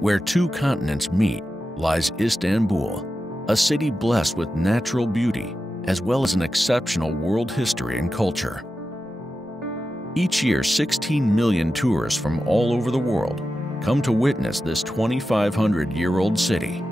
Where two continents meet lies Istanbul, a city blessed with natural beauty as well as an exceptional world history and culture. Each year, 16 million tourists from all over the world come to witness this 2,500-year-old city.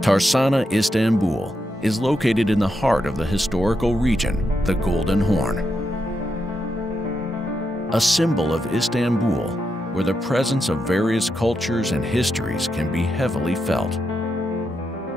Tersane, Istanbul is located in the heart of the historical region, the Golden Horn. A symbol of Istanbul, where the presence of various cultures and histories can be heavily felt.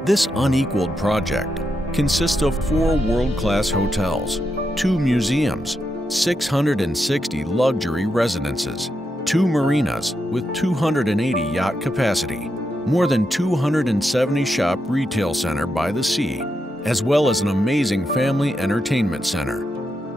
This unequaled project consists of four world-class hotels, two museums, 660 luxury residences, two marinas with 280 yacht capacity, more than 270 shop retail center by the sea, as well as an amazing family entertainment center,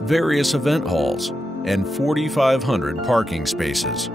various event halls, and 4,500 parking spaces.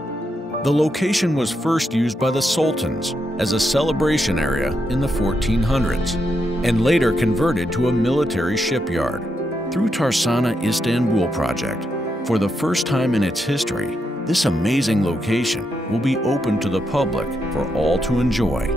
The location was first used by the Sultans as a celebration area in the 1400s and later converted to a military shipyard. Through Tersane Istanbul project, for the first time in its history, this amazing location will be open to the public for all to enjoy.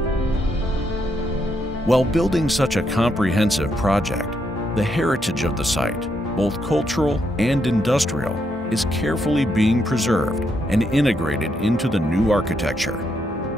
While building such a comprehensive project, the heritage of the site, both cultural and industrial, is carefully being preserved and integrated into the new architecture.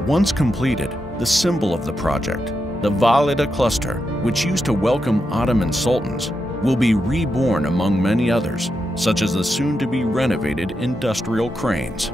Once completed, the symbol of the project, the Valide cluster, which used to welcome Ottoman sultans, will be reborn among many others, such as the soon-to-be renovated industrial cranes.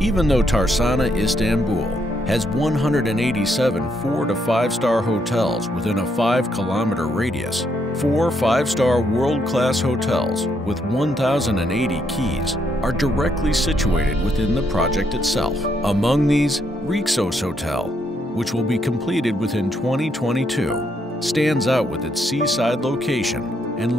Even though Tersane Istanbul has 187 4 to 5 star hotels within a 5 kilometer radius, four 5 star world class hotels with 1,080 keys are directly situated within the project itself. Among these, Rixos Hotel, which will be completed within 2022, stands out with its seaside location and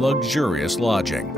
luxurious lodging.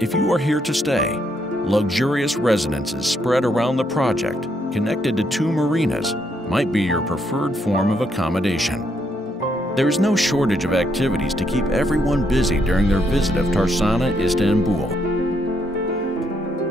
If you are here to stay, luxurious residences spread around the project, connected to two marinas, might be your preferred form of accommodation. There is no shortage of activities to keep everyone busy during their visit of Tersane, Istanbul.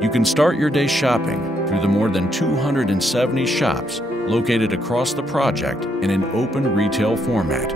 You can start your day shopping through the more than 270 shops located across the project in an open retail format.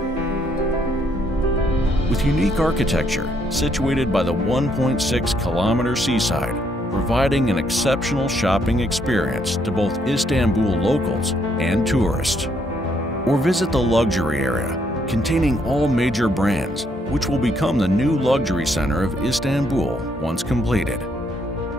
With unique architecture situated by the 1.6 kilometer seaside, providing an exceptional shopping experience to both Istanbul locals and tourists. Or visit the luxury area, containing all major brands, which will become the new luxury center of Istanbul once completed.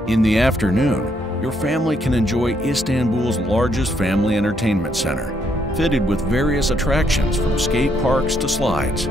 In the afternoon, your family can enjoy Istanbul's largest family entertainment center, fitted with various attractions from skate parks to slides.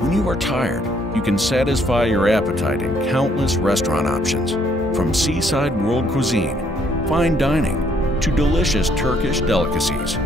When you are tired, you can satisfy your appetite in countless restaurant options, from seaside world cuisine, fine dining, to delicious Turkish delicacies.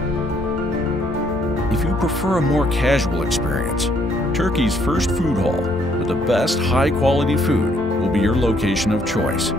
Prefer a more casual experience, Turkey's first food hall with the best high-quality food will be your location of choice.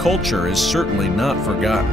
Culture is certainly not forgotten,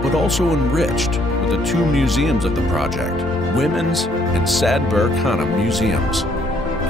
but also enriched with the two museums of the project, Women's and Sadberk Hanım Museums.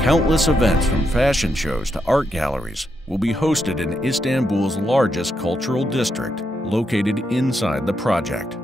Countless events from fashion shows to art galleries will be hosted in Istanbul's largest cultural district, located inside the project.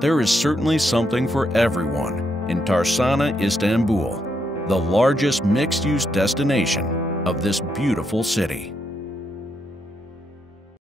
There is certainly something for everyone in Tersane, Istanbul the largest mixed-use destination of this beautiful city.